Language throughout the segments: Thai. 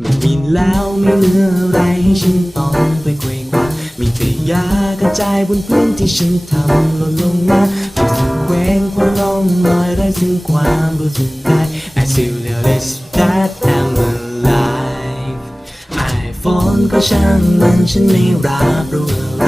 ไม่มีแล้วไม่เหลืออะไรให้ฉันต้องไปเกรงกว่ามีแต่ยากระจายบนพื้นที่ฉันทำหล่นลงมารู้สึกเคว้งคว้างลงลอยไร้ซึ่งความรู้สึกได้ I still realize that I'm alive iPhone ก็ช่างมันฉันไม่รับรู้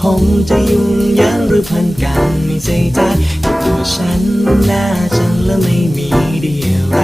อะไรไม่ว่าผมจะยุ่งยันหรือพันกันไม่ใส่ใจแต่ตัวฉันน่าจังและไม่มีดีอะไร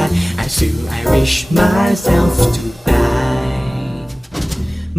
I still I wish myself to die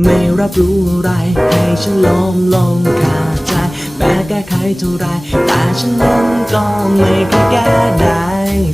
ไม่รับรู้อะไรให้ฉันล้มลงขาดใจแม้แก้ไขเท่าไรแต่ฉันนั้นก็ไม่เคยแก้ได้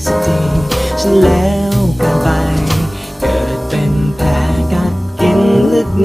สักทีฉันแล้ว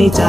ในใจ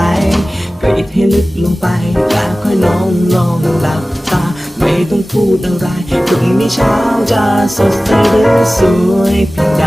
กรีดให้ลึกลงไปแล้วค่อยลองลองหลับตา ไม่ต้องพูดอะไรพรุ่งนี้เช้าจะสดใสหรือสวยเพียงใด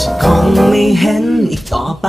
ฉันคงไม่เห็นอีกต่อไป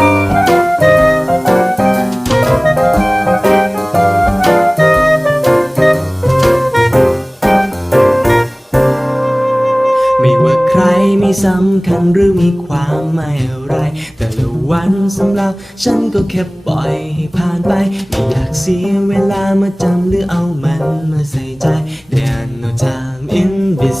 ไม่ว่าใครไม่สำคัญหรือมีความหมายอะไร แต่ละวันสำหรับฉันก็แค่ปล่อยให้ผ่านไปไม่อยากเสียเวลามาจำหรือเอามันมาใส่ใจ There no time in this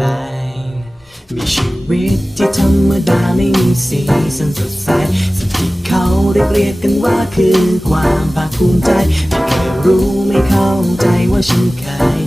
line มีชีวิตที่ธรรมดาไม่มีสีสันสดใสสิ่งที่เขาเรียกเรียกกันว่าคือความภาคภูมิใจไม่เคยรู้ไม่เข้าใจว่าฉันเคย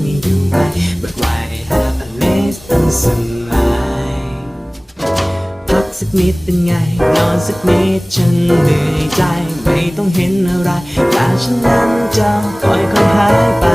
สักนิดเป็นไง นอนสักนิดฉันเหนื่อยใจ ไม่ต้องเห็นอะไรแต่ฉันนั้นจะค่อยค่อยหายไป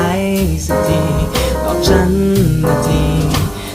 สักทีตอบฉันมาที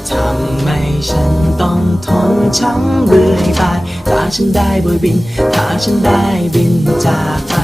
ทำไมฉันต้องทนช้ำเรื่อยไปถ้าฉันได้บอยบิน ถ้าฉันได้บินจากไป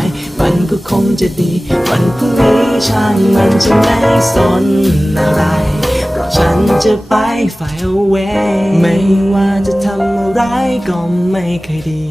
มันก็คงจะดี วันพรุ่งนี้ช่างมันจะไม่สนอะไร ฉันจะไป fly away ไม่ว่าจะทำอะไรก็ไม่เคยดี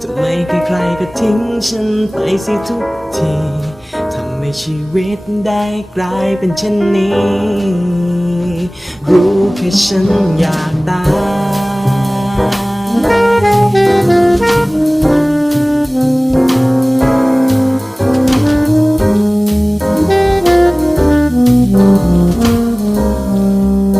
จะไม่เคยใครก็ทิ้งฉันไปสิทุกทีทำให้ชีวิตได้กลายเป็นเช่นนี้ รู้แค่ฉันอยากตาย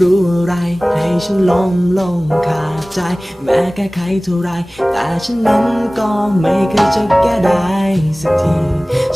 รู้อะไร ให้ฉันล้มลงขาดใจ แม้แก้ไขเท่าไร แต่ฉันนั้นก็ไม่เคยจะแก้ได้สักที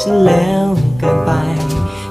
ฉันแล้วเกินไป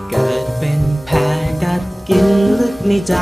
เกิดเป็นแผลกัดกินลึกในใจ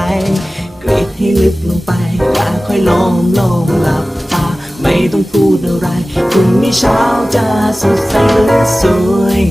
กรีดให้ลึกลงไปแล้วค่อยล้มลงหลับตา ไม่ต้องพูดอะไรพรุ่งนี้เช้าจะสดใสหรือสวย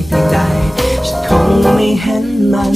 มัน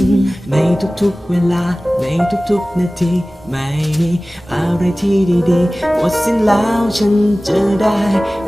ในทุกๆเวลา ในทุกๆนาที ไม่มีอะไรที่ดีๆหมดสิ้นแล้วฉันจะได้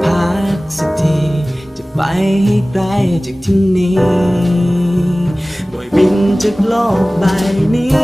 พักสักที จะไปให้ไกลจากที่นี้โดยบินจากโลกใบนี้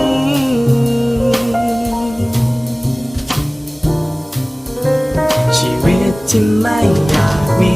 ชีวิตที่ไม่อยากมี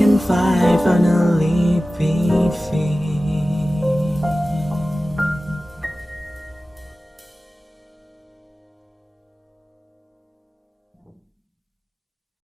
can finally be free